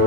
สว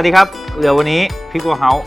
ัสดีครับ เดี๋ยววันนี้พิก o เฮาส์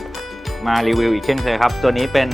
มารีวิวอีกเช่นเคยครับ ตัวนี้เป็น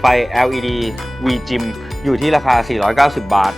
ไฟ LED V Gym อยู่ที่ราคา 490 บาท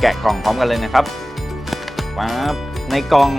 แกะกล่องพร้อมกันเลยนะครับมาในกล่อง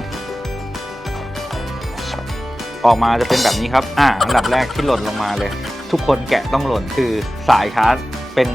ออกมาจะเป็นแบบนี้ครับ อ่าอันดับแรกที่หล่นลงมาเลย ทุกคนแกะต้องหล่นคือสายชาร์จเป็น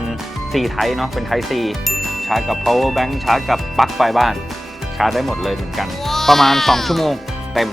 C Type เนาะเป็น Type C ชาร์จกับ power bank ชาร์จกับปลั๊กไฟบ้าน ชาร์จได้หมดเลยเหมือนกัน ประมาณ 2 ชั่วโมงเต็ม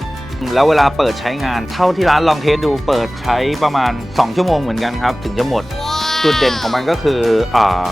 แล้วเวลาเปิดใช้งานเท่าที่ร้านลองเทสดูเปิดใช้ประมาณ 2 ชั่วโมงเหมือนกันครับ ถึงจะหมด จุดเด่นของมันก็คืออา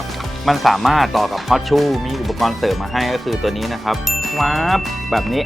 มันสามารถต่อกับฮอตชูมีอุปกรณ์เสริมมาให้ก็คือตัวนี้นะครับว้าบแบบนี้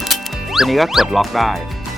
ตัวนี้ก็กดล็อกได้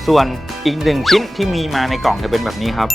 ส่วนอีกหนึ่งชิ้นที่มีมาในกล่องจะเป็นแบบนี้ครับ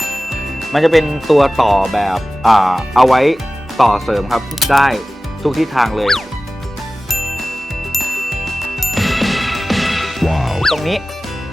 มันจะเป็นตัวต่อแบบอ่าเอาไว้ ต่อเสริมครับได้ทุกทิศทางเลย ตรงนี้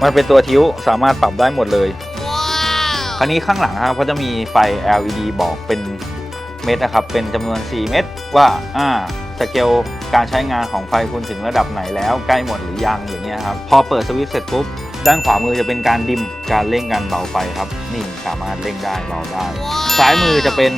มันเป็นตัวทิ้วสามารถปรับได้หมดเลย คราวนี้ข้างหลังครับเขาจะมีไฟ LED บอกเป็นเม็ดนะครับ เป็นจำนวน 4 เม็ดว่าอ่าสเกลการใช้งานของไฟคุณถึงระดับไหนแล้วใกล้หมดหรือยังอย่างเงี้ยครับ พอเปิดสวิตช์เสร็จปุ๊บ ด้านขวามือจะเป็นการดิมการเร่งการเบาไฟครับ นี่สามารถเร่งได้เบาได้ ซ้ายมือจะเป็น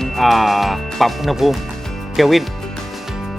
ปรับอุณหภูมิเคลวิน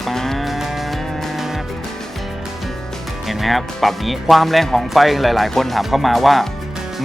ป๊าเห็นไหมครับปรับนี้ความแรงของไฟหลาย ๆ คนถามเข้ามาว่า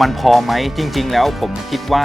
มันพอไหมจริง ๆ แล้วผมคิดว่า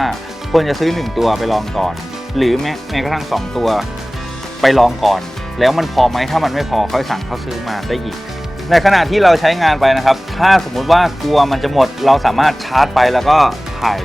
ควรจะซื้อ 1 ตัวไปลองก่อน หรือแม้แม้กระทั่ง 2 ตัวไปลองก่อน แล้วมันพอไหมถ้ามันไม่พอค่อยสั่งเขาซื้อมาได้อีก ในขณะที่เราใช้งานไปนะครับ ถ้าสมมุติว่ากลัวมันจะหมด เราสามารถชาร์จไปแล้วก็ถ่าย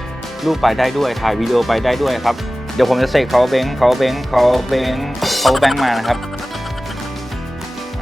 รูปไปได้ด้วย ถ่ายวิดีโอไปได้ด้วยครับ เดี๋ยวผมจะเสก power bank power bank power bank power bank มานะครับ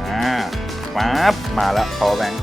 อ่าปั๊บมาแล้ว power bank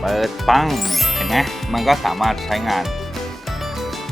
เปิดปั้ง เห็นไหมมันก็สามารถใช้งาน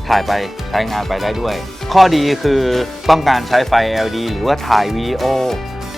ถ่ายไปใช้งานไปได้ด้วย ข้อดีคือต้องการใช้ไฟ LED หรือว่าถ่ายวิดีโอ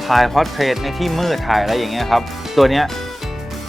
ถ่ายพอร์เทรตในที่มืดถ่ายอะไรอย่างเงี้ยครับ ตัวเนี้ย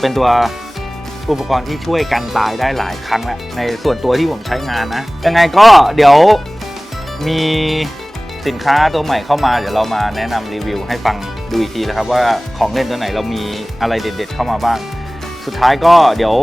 เป็นตัวอุปกรณ์ที่ช่วยกันตายได้หลายครั้งแล้วในส่วนตัวที่ผมใช้งานนะ ยังไงก็เดี๋ยวมีสินค้าตัวใหม่เข้ามา เดี๋ยวเรามาแนะนำรีวิวให้ฟังดูอีกทีนะครับ ว่าของเล่นตัวไหนเรามีอะไรเด็ด ๆ เข้ามาบ้าง สุดท้ายก็เดี๋ยว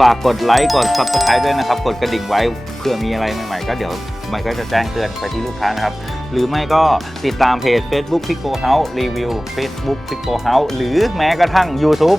ฝากกดไลค์กด s u b สไครต์ด้วยนะครับ กดกระดิ่งไว้เพื่อมีอะไรใหม่ๆ ก็เดี๋ยวม่ก็จะแจ้งเตือนไปที่ลูกค้านะครับ หรือไม่ก็ติดตามเพจ Facebook p i c o House Review Facebook p i c o House หรือแม้กระทั่ง YouTube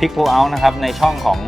p i c o House นะครับในช่องของ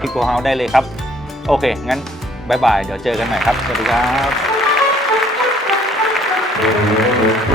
p i c o House ได้เลยครับ โอเค งั้นบายบาย เดี๋ยวเจอกันใหม่ครับ สวัสดีครั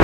บ